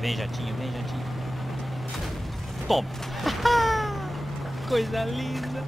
Vem, jatinho, vem, jatinho. Toma. Coisa linda.